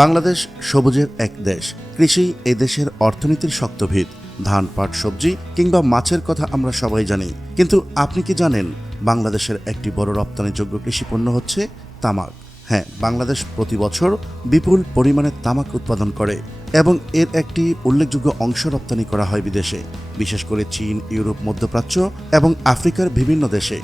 বাংলাদেশ সবুজের এক দেশ। কৃষি এই দেশের অর্থনীতির শক্তভিত ধান, পাট, সবজি কিংবা মাছের কথা আমরা সবাই জানি। কিন্তু আপনি কি জানেন বাংলাদেশের একটি বড় রপ্তানিযোগ্য কৃষি পণ্য হচ্ছে তামাক? হ্যাঁ বাংলাদেশ প্রতি বছর বিপুল পরিমাণে তামাক উৎপাদন করে এবং এর একটি উল্লেখযোগ্য অংশ রপ্তানি করা হয় বিদেশে। বিশেষ করে চীন, ইউরোপ, মধ্যপ্রাচ্য এবং আফ্রিকার বিভিন্ন দেশে।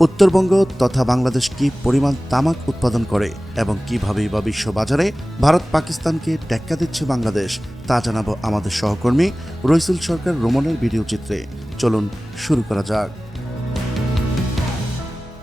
উত্তরবঙ্গ তথা বাংলাদেশ কি পরিমাণ তামাক উৎপাদন করে এবং কীভাবে বা বিশ্ব বাজারে ভারত পাকিস্তানকে টেক্কা দিচ্ছে বাংলাদেশ, তা জানাব আমাদের সহকর্মী রইসুল সরকার রোমনের ভিডিও চিত্রে। চলুন শুরু করা যাক।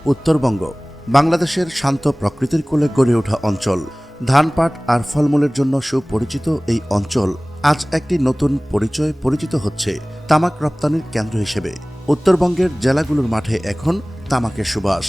উত্তরবঙ্গ, বাংলাদেশের শান্ত প্রকৃতির কোলে গড়ে ওঠা অঞ্চল। ধান পাট আর ফলমূলের জন্য সুপরিচিত এই অঞ্চল আজ একটি নতুন পরিচয় পরিচিত হচ্ছে, তামাক রপ্তানির কেন্দ্র হিসেবে। উত্তরবঙ্গের জেলাগুলোর মাঠে এখন তামাকের সুবাস।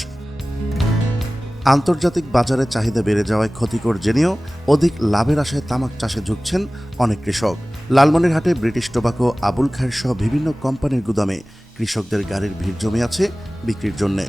আন্তর্জাতিক বাজারে চাহিদা বেড়ে যাওয়ায় ক্ষতিকর জেনেও অধিক লাভের আশায় তামাক চাষে ঝুঁকছেন অনেক কৃষক। লালমনিরহাটে ব্রিটিশ টোবাকো আবুল খায়ের সহ বিভিন্ন কোম্পানির গুদামে কৃষকদের গাড়ির ভিড় জমে আছে বিক্রির জন্যে।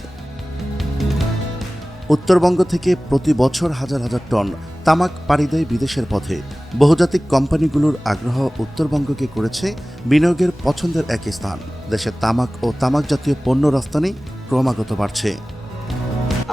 উত্তরবঙ্গ থেকে প্রতি বছর হাজার হাজার টন তামাক পাড়ি দেয় বিদেশের পথে। বহুজাতিক কোম্পানিগুলোর আগ্রহ উত্তরবঙ্গকে করেছে বিনিয়োগের পছন্দের এক স্থান। দেশে তামাক ও তামাক জাতীয় পণ্য রফতানি ক্রমাগত বাড়ছে।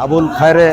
আবুল খায়রে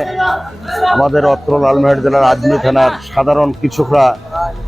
আমাদের অত্র লালমোহর জেলার আজমি থানার সাধারণ কৃষকরা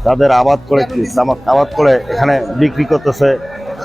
তাদের আবাদ করে তামাক আবাদ করে এখানে বিক্রি করতেছে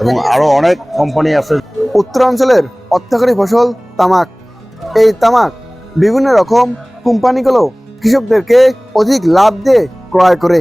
এবং আরও অনেক কোম্পানি আছে। উত্তরাঞ্চলের অর্থকারী ফসল তামাক। এই তামাক বিভিন্ন রকম কোম্পানিগুলো কৃষকদেরকে অধিক লাভ দিয়ে ক্রয় করে।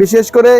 বিশেষ করে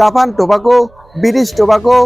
জাপান টোবাকো ব্রিটিশ টোবাকো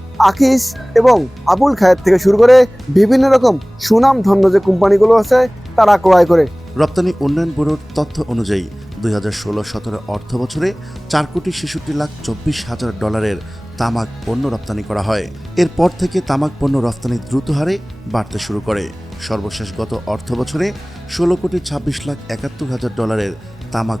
আকিস এবং আবুল খায়ের থেকে শুরু করে বিভিন্ন রকম সুনাম ধন্য যে কোম্পানিগুলো আছে, তারা ক্রয় করে। রপ্তানি উন্নয়ন ব্যুরোর তথ্য অনুযায়ী দুই হাজার ষোলো সতেরো অর্থ বছরে চার কোটি ছেষট্টি লাখ চব্বিশ হাজার ডলারের তামাক পণ্য রপ্তানি করা হয়। এরপর থেকে তামাক পণ্য রপ্তানি দ্রুত হারে বাড়তে শুরু করে। সর্বশেষ গত অর্থ বছরে ষোলো কোটি ছাব্বিশ লাখ একাত্তর হাজার ডলারের তামাক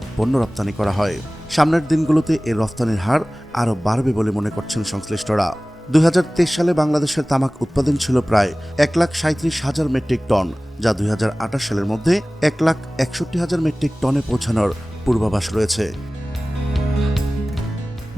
পণ্য রপ্তানি করা হয়। সামনের দিনগুলোতে এর রপ্তানির হার আরও বাড়বে বলে মনে করছেন সংশ্লিষ্টরা। দুই হাজার তেইশ সালে বাংলাদেশের তামাক উৎপাদন ছিল প্রায় এক লাখ সাঁত্রিশ হাজার মেট্রিক টন, যা দুই হাজার আটাশ সালের মধ্যে এক লাখ একষট্টি হাজার মেট্রিক টনে পৌঁছানোর পূর্বাভাস রয়েছে।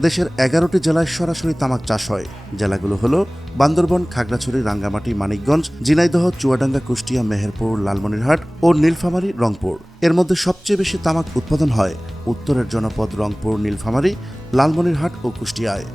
দেশের এগারোটি জেলায় সরাসরি তামাক চাষ হয়। জেলাগুলো হলো বান্দরবন, খাগড়াছড়ি, রাঙ্গামাটি, মানিকগঞ্জ, ঝিনাইদহ, চুয়াডাঙ্গা, কুষ্টিয়া, মেহেরপুর, লালমনিরহাট ও নীলফামারী, রংপুর। এর মধ্যে সবচেয়ে বেশি তামাক উৎপাদন হয় উত্তরের জনপদ রংপুর, নীলফামারী, লালমনিরহাট ও কুষ্টিয়ায়।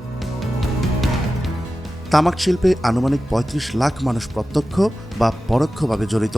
তামাক শিল্পে আনুমানিক ৩৫ লাখ মানুষ প্রত্যক্ষ বা পরোক্ষভাবে জড়িত,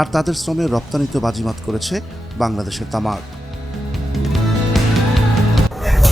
আর তাদের শ্রমে রপ্তানিতে বাজিমাত করেছে বাংলাদেশের তামাক।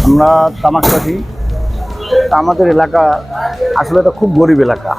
আমরা তামাক চাষি তা আমাদের এলাকা আসলে এটা খুব গরিব এলাকা।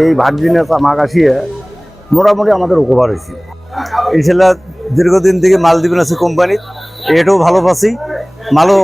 এই ভার্জিনে তামাক আসিয়ে মোটামুটি আমাদের উপকার হয়েছে। ইনশাল্লাহ দীর্ঘদিন থেকে মাল দিবেন আছে কোম্পানির এটাও ভালো পাচ্ছি, মালও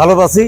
ভালো পাচ্ছি।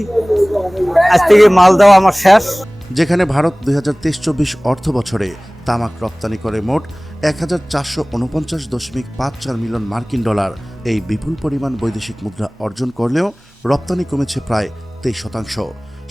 আজ থেকে মাল দেওয়া আমার শেষ। যেখানে ভারত দুই হাজার তেইশ চব্বিশ অর্থ বছরে তামাক রপ্তানি করে মোট এক হাজার চারশো উনপঞ্চাশ দশমিক পাঁচ চার মিলিয়ন মার্কিন ডলার। এই বিপুল পরিমাণ বৈদেশিক মুদ্রা অর্জন করলেও রপ্তানি কমেছে প্রায় তেইশ শতাংশ।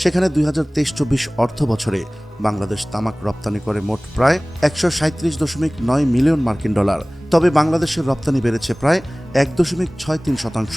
সেখানে দুই হাজার তেইশ চব্বিশ অর্থ বছরে বাংলাদেশ তামাক রপ্তানি করে মোট প্রায় একশো সাঁত্রিশ দশমিক নয় মিলিয়ন মার্কিন ডলার। তবে বাংলাদেশের রপ্তানি বেড়েছে প্রায় এক দশমিক ছয় তিন শতাংশ।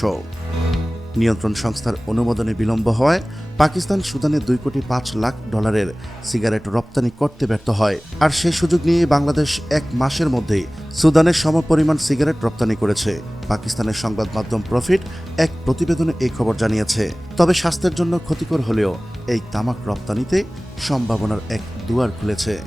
নিয়ন্ত্রণ সংস্থার অনুমোদনে বিলম্ব হওয়ায় পাকিস্তান সুদানে দুই কোটি পাঁচ লাখ ডলারের সিগারেট রপ্তানি করতে ব্যর্থ হয়। আর সেই সুযোগ নিয়ে বাংলাদেশ এক মাসের মধ্যেই সুদানের সমপরিমাণ সিগারেট রপ্তানি করেছে। পাকিস্তানের সংবাদ মাধ্যম প্রফিট এক প্রতিবেদনে এই খবর জানিয়েছে। তবে স্বাস্থ্যের জন্য ক্ষতিকর হলেও এই তামাক রপ্তানিতে সম্ভাবনার এক দুয়ার খুলেছে।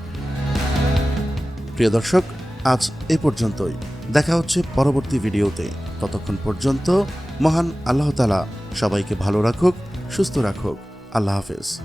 প্রিয় দর্শক, আজ এ পর্যন্তই। দেখা হচ্ছে পরবর্তী ভিডিওতে। ততক্ষণ পর্যন্ত মহান আল্লাহতালা সবাইকে ভালো রাখুক সুস্থ রাখুক। আল্লাহ হাফেজ।